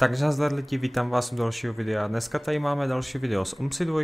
Takže nazdar lidi, vítám vás u dalšího videa. Dneska tady máme další video z OMSI 2,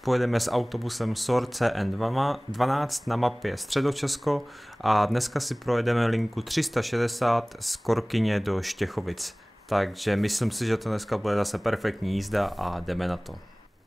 pojedeme s autobusem SOR CN12 na mapě Středočesko a dneska si projedeme linku 360 z Korkyně do Štěchovic. Takže myslím si, že to dneska bude zase perfektní jízda a jdeme na to.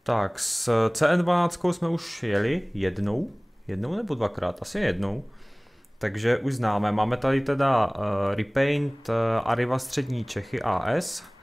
Tak, s CN12 jsme už jeli jednou, jednou nebo dvakrát, asi jednou. Takže už známe, máme tady teda uh, Repaint uh, Arriva Střední Čechy AS,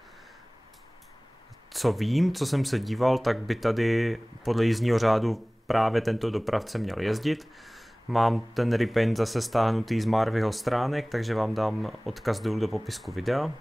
co vím, co jsem se díval, tak by tady podle jízdního řádu právě tento dopravce měl jezdit. Mám ten repaint zase stáhnutý z Marvyho stránek, takže vám dám odkaz dolů do popisku videa.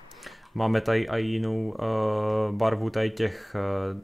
Máme tady i jinou uh, barvu tady těch, uh,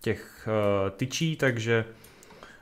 těch uh, tyčí, takže,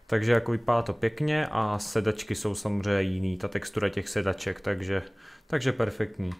takže jako vypadá to pěkně a sedačky jsou samozřejmě jiný, ta textura těch sedaček, takže, takže perfektní.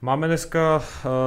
Máme dneska uh,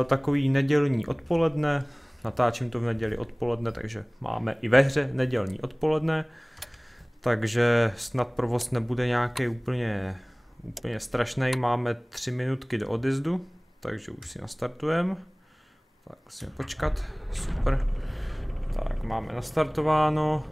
takový nedělní odpoledne, Natáčím to v neděli odpoledne, takže máme i ve hře nedělní odpoledne. Takže snad provoz nebude nějaký úplně, úplně strašný. Máme tři minutky do odjezdu, takže už si nastartujeme. Tak musíme počkat, super. Tak máme nastartováno.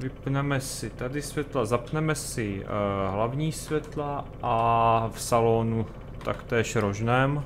Vypneme si tady světla, zapneme si uh, hlavní světla a v salonu taktéž rožném.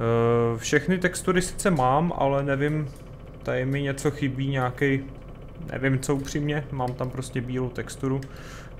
Eh, všechny textury sice mám, ale nevím, tady mi něco chybí, nějaký, nevím co upřímně, mám tam prostě bílou texturu,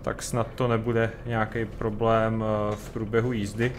tak snad to nebude nějaký problém eh, v průběhu jízdy.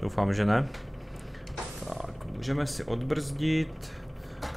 Doufám, že ne. Tak, můžeme si odbrzdit.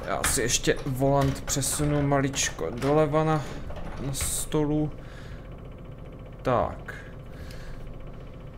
Já si ještě volant přesunu maličko doleva na, na stolu. Tak.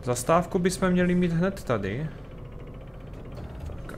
Zastávku bychom měli mít hned tady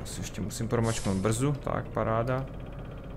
si ještě musím promačknout brzu, tak paráda.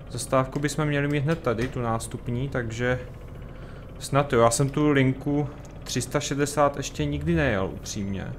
Zastávku bychom měli mít hned tady, tu nástupní, takže snad jo, já jsem tu linku 360 ještě nikdy nejel, upřímně.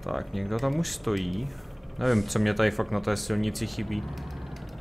Tak, někdo tam už stojí. Nevím, co mě tady fakt na té silnici chybí.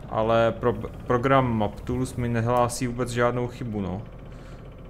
Ale pro, program MapTools mi nehlásí vůbec žádnou chybu, no.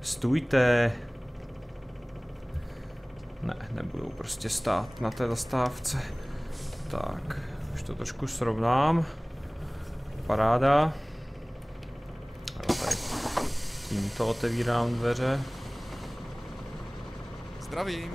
Stůjte. Ne, nebudou prostě stát na té zastávce. Tak, už to trošku srovnám. Paráda. Jo, tady tímto otevírám dveře. Zdravím.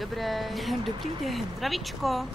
Dobré. Dobrý den. Zdravíčko.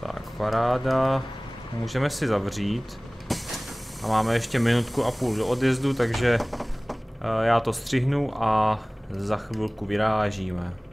Tak, paráda. Můžeme si zavřít. A máme ještě minutku a půl do odjezdu, takže uh, já to střihnu a za chvilku vyrážíme.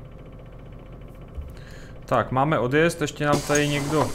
Tak, máme odjezd, ještě nám tady někdo,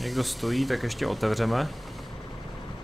někdo stojí, tak ještě otevřeme.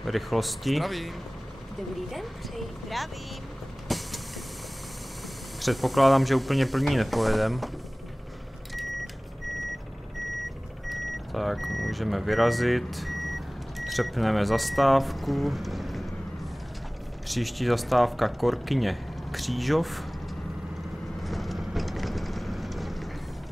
V rychlosti. Zdravím. Dobrý den, přeji. Zdravím. Předpokládám, že úplně plní nepojedem. Tak, můžeme vyrazit. Přepneme zastávku. Příští zastávka Korkyně Křížov.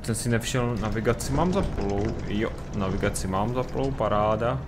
Jsem si nevšel, navigaci mám zaplou. Jo, navigaci mám zaplou, paráda.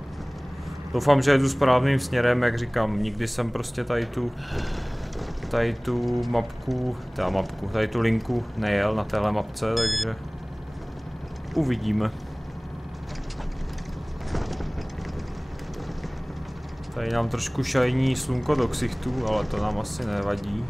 Doufám, že jedu správným směrem, jak říkám, nikdy jsem prostě tady tu tady tu mapku, teda mapku, tady tu linku nejel na téhle mapce, takže uvidíme. Tady nám trošku šajní slunko do ksichtů, ale to nám asi nevadí.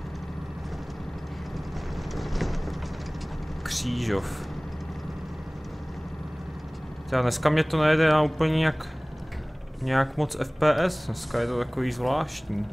Křížov. Já dneska mě to nejde na úplně nějak, nějak moc FPS, dneska je to takový zvláštní.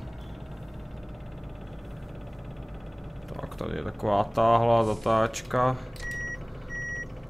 Tak tady je taková táhlá zatáčka.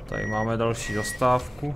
Tady máme další zastávku.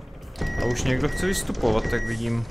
A už někdo chce vystupovat, tak vidím.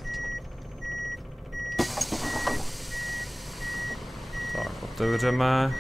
Tak, otevřeme.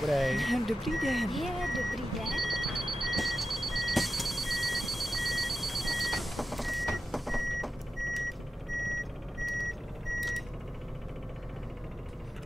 Dobrý. Dobrý den. Je, dobrý den.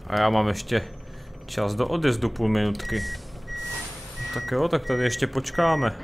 A já mám ještě čas do odjezdu půl minutky. Tak jo, tak tady ještě počkáme.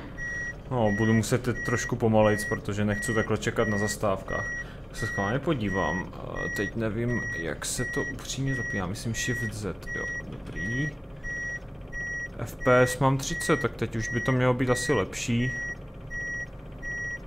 No, budu muset teď trošku pomalejc, protože nechci takhle čekat na zastávkách. Se schválně podívám. Teď nevím, jak se to upřímně zapíná. Myslím Shift Z, jo, dobrý. FPS mám 30, tak teď už by to mělo být asi lepší.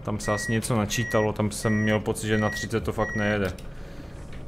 Tam se asi něco načítalo, tam jsem měl pocit, že na 30 to fakt nejede.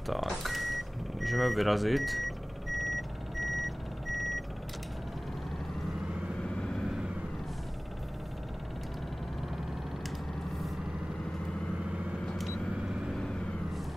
Tak, můžeme vyrazit.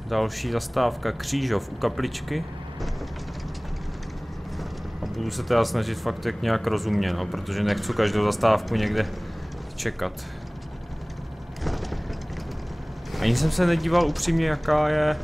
Další zastávka Křížov u kapličky. A budu se teda snažit fakt jak nějak rozumně, no, protože nechci každou zastávku někde čekat. Ani jsem se nedíval upřímně, jaká je...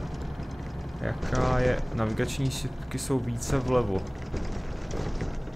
Jaká je... Navigační šipky jsou více vlevo.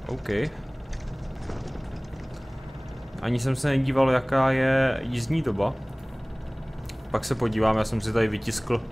OK. Ani jsem se nedíval, jaká je jízdní doba. Pak se podívám, já jsem si tady vytiskl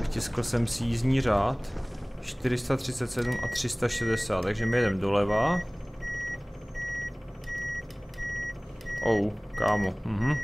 Vytiskl jsem si jízdní řád. 437 a 360, takže my jedeme doleva. Oh, kámo, mhm.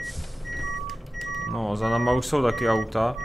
No, za náma už jsou taky auta.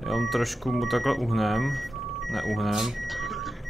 Jenom trošku mu takhle uhnem. Neuhnem.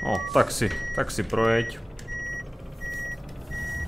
No, tak si, tak si projeď.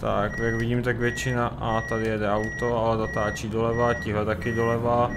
Tak, jak vidím, tak většina... A tady jede auto, ale zatáčí doleva, tihle taky doleva.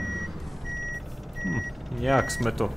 Hm, nějak jsme to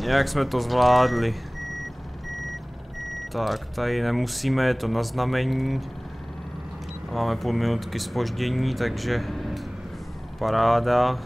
Nějak jsme to zvládli. Tak, tady nemusíme, je to na znamení. Máme půl minutky spoždění, takže paráda.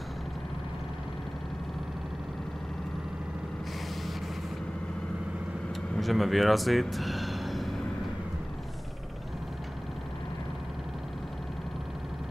Můžeme vyrazit.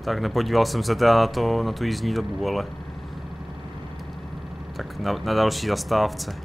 Tak nepodíval jsem se teda na to, na tu jízdní dobu, ale tak na, na další zastávce.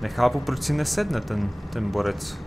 Nechápu, proč si nesedne ten, ten borec.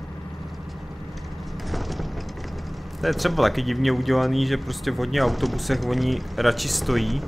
To je třeba taky divně udělaný, že prostě v hodně autobusech oni radši stojí,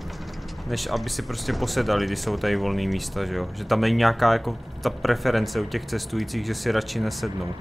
než aby si prostě posedali, když jsou tady volné místa, že jo. Že tam není nějaká jako ta preference u těch cestujících, že si radši nesednou.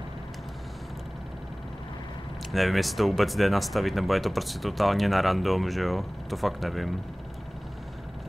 Nevím, jestli to vůbec jde nastavit, nebo je to prostě totálně na random, že jo. To fakt nevím.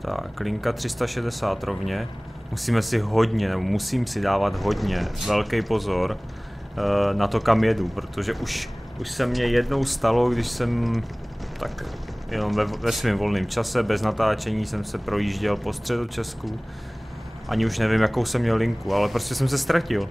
Tak, linka 360 rovně. Musíme si hodně, nebo musím si dávat hodně velký pozor uh, na to, kam jedu, protože už, už se mě jednou stalo, když jsem tak jenom ve, ve svém volném čase, bez natáčení jsem se projížděl po středu Česku. Ani už nevím, jakou jsem měl linku, ale prostě jsem se ztratil.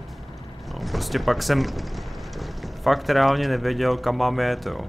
No, prostě pak jsem fakt reálně nevěděl, kam mám jet, jo.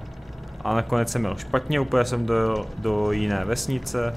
A nakonec jsem měl špatně, úplně jsem dojel do jiné vesnice,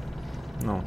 No.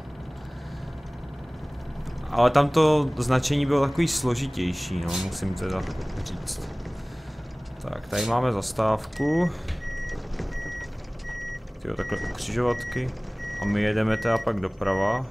Ale tam to značení bylo takový složitější, no, musím teda říct. Tak, tady máme zastávku. Tyjo, takhle ukřižovatky. A my jedeme teda pak doprava.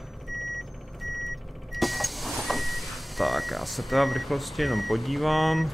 Tak, já se teda v rychlosti jenom podívám.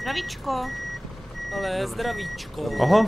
Zdravíčko. Ale zdravíčko. Aha,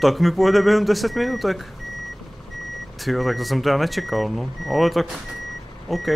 tak mi pojede během 10 minutek. Jo, tak to jsem teda nečekal, no. Ale tak... OK.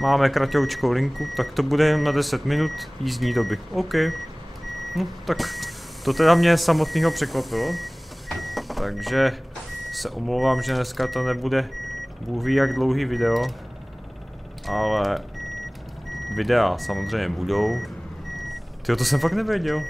Máme kratoučkou linku, tak to bude na 10 minut jízdní doby. OK. No, tak to teda mě samotného překvapilo. Takže se omlouvám, že dneska to nebude Bůh ví jak dlouhý video. Ale videa samozřejmě budou. Tyjo, to jsem fakt nevěděl.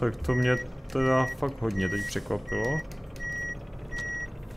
Tak to mě teda fakt hodně teď překvapilo.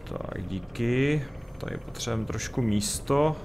Tak, díky. Tady potřebujeme trošku místo.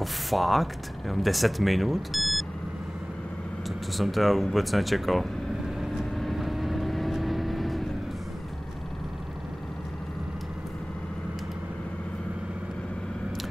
Jako fakt? Jenom 10 minut? Tak to jsem teda vůbec nečekal.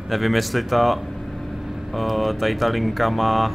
Nevím, jestli ta, uh, tady ta linka má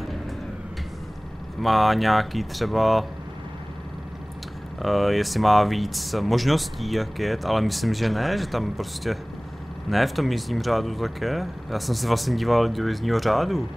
má nějaký třeba, uh, jestli má víc možností jak jet, ale myslím, že ne, že tam prostě ne v tom jízdním řádu také. Já jsem se vlastně díval do jízdního řádu.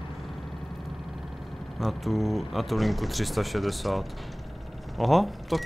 Na tu, na tu linku 360. Aha, tak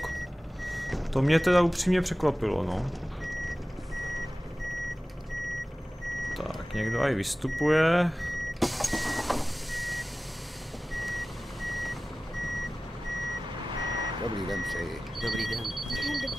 to mě teda upřímně překvapilo, no. Tak, někdo aj vystupuje. Dobrý den přeji. Dobrý den. Dobrý den.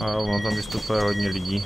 A jo, ono tam vystupuje hodně lidí.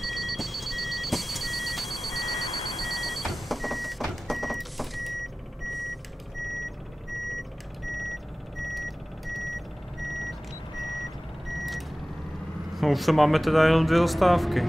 No už máme teda jenom dvě zastávky.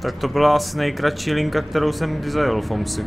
Tak to byla asi nejkratší linka, kterou jsem kdy zajel v Omsi.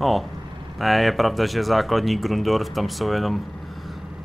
No, ne, je pravda, že základní Grundorf, tam jsou jenom,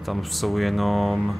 tam jsou jenom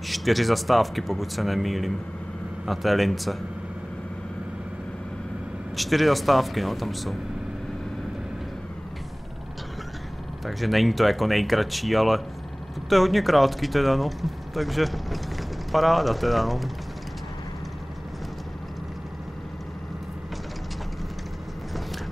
čtyři zastávky, pokud se nemýlím, na té lince. Čtyři zastávky, no, tam jsou. Takže není to jako nejkratší, ale to je hodně krátký teda, no. Takže paráda teda, no.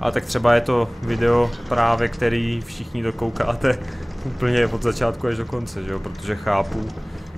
A tak třeba je to video právě, který všichni dokoukáte úplně od začátku až do konce, že jo? Protože chápu,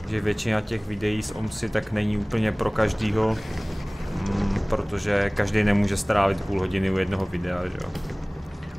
že většina těch videí z OMSI tak není úplně pro každýho, mm, protože každý nemůže strávit půl hodiny u jednoho videa, že jo?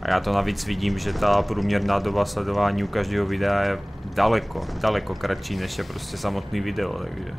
A já to navíc vidím, že ta průměrná doba sledování u každého videa je daleko, daleko kratší než je prostě samotný video, takže...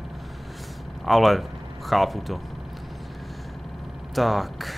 Ale chápu to. Tak,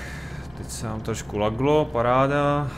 teď se nám trošku laglo, paráda.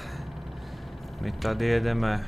My tady jedeme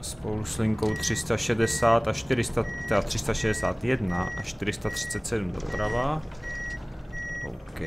spolu s linkou 360 a 400, teda 361 a 437 doprava. OK.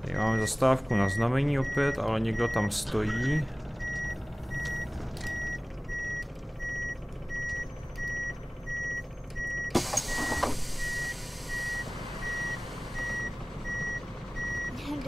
Tady máme zastávku na znamení opět, ale někdo tam stojí.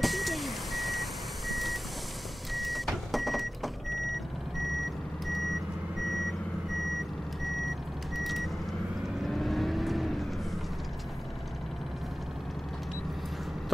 Dobrý den.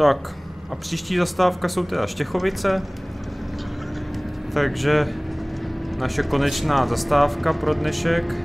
Tak, a příští zastávka jsou teda Štěchovice. Takže naše konečná zastávka pro dnešek.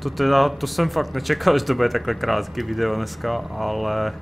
To teda, to jsem fakt nečekal, že to bude takhle krátký video dneska, ale...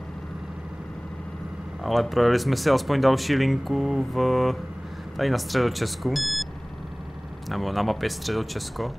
Ale projeli jsme si aspoň další linku v... Tady na středočesku. Nebo na mapě středočesko.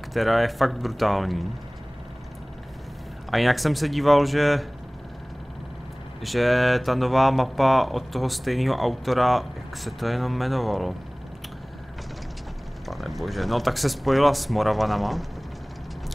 Která je fakt brutální. A jinak jsem se díval, že že ta nová mapa od toho stejného autora, jak se to jenom jmenovalo? Pane bože, no tak se spojila s Moravanama,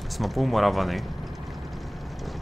s mapou Moravany.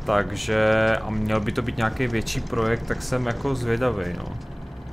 Takže, a měl by to být nějaký větší projekt, tak jsem jako zvědavý, no.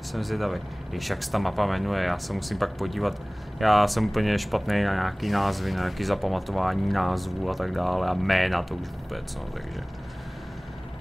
Jsem zvědavý. Víš, jak se ta mapa jmenuje, já se musím pak podívat. Já jsem úplně špatný na nějaký názvy, na nějaký zapamatování názvů a tak dále a jména to už vůbec, no, takže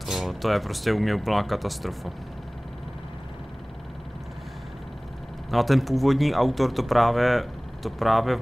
to, to je prostě u mě úplná katastrofa. No a ten původní autor to právě, to právě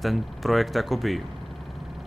ten projekt jakoby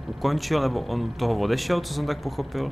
ukončil, nebo on toho odešel, co jsem tak pochopil.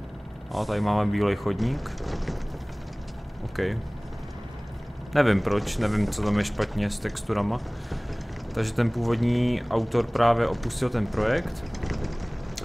A tady máme bílej chodník. OK. Nevím proč, nevím co tam je špatně s texturama. Takže ten původní autor právě opustil ten projekt.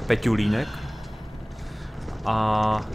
Peťulínek. A,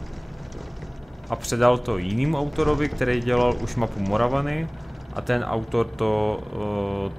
a předal to jiným autorovi, který dělal už mapu Moravany. A ten autor to uh,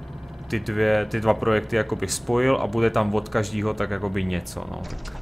ty, dvě, ty dva projekty jakoby spojil a bude tam od každého tak jakoby něco, no. Tak.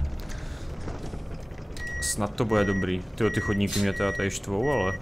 Snad to bude dobrý. Ty, ty chodníky mě teda tady štvou, ale...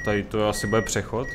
A tady to asi bude přechod.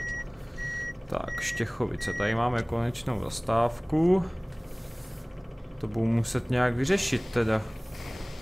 Tak, Štěchovice, tady máme konečnou zastávku. To budu muset nějak vyřešit teda.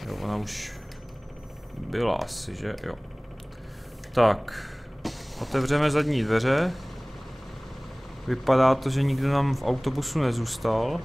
Jo, ona už byla asi, že? Jo. Tak, otevřeme zadní dveře. Vypadá to, že nikdo nám v autobusu nezůstal.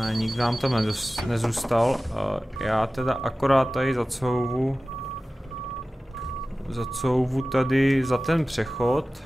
Ne, nikdo nám tam nezůstal. Já teda akorát tady zacouvu... Zacouvu tady za ten přechod.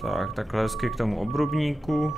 Tak, takhle hezky k tomu obrubníku.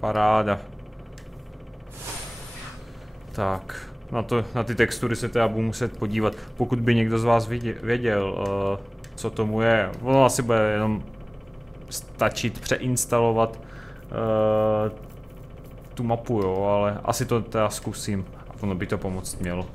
Paráda. Tak, na, to, na ty textury se teda budu muset podívat. Pokud by někdo z vás věděl, uh, co tomu je, ono asi bude jenom stačit přeinstalovat uh, tu mapu, jo, ale asi to teda zkusím a ono by to pomoct mělo.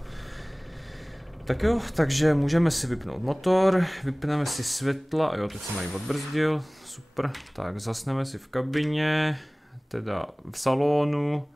Tak jo, takže můžeme si vypnout motor, vypneme si světla, jo, teď jsem ji odbrzdil, super, tak zasneme si v kabině, teda v salonu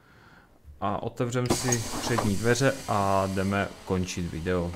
a otevřeme si přední dveře a jdeme končit video.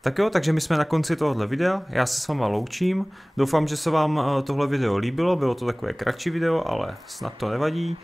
Tak jo, takže my jsme na konci tohohle videa, já se s váma loučím, doufám, že se vám eh, tohle video líbilo, bylo to takové kratší video, ale snad to nevadí.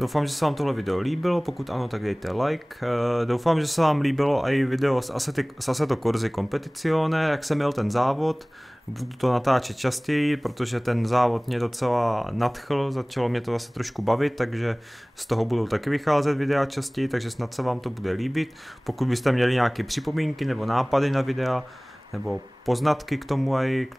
Doufám, že se vám tohle video líbilo, pokud ano, tak dejte like. Eh, doufám, že se vám líbilo i video z, Assetto, z Assetto Corsi Competizione, jak jsem měl ten závod. Budu to natáčet častěji, protože ten závod mě docela nadchl, začalo mě to zase trošku bavit, takže z toho budou taky vycházet videa častěji, takže snad se vám to bude líbit. Pokud byste měli nějaké připomínky nebo nápady na videa, nebo poznatky k tomu i k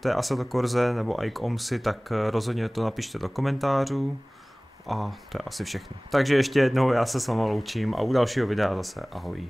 té Assetto Corse nebo i k OMSI, tak eh, rozhodně to napište do komentářů. A to je asi všechno. Takže ještě jednou já se s váma loučím a u dalšího videa zase ahoj.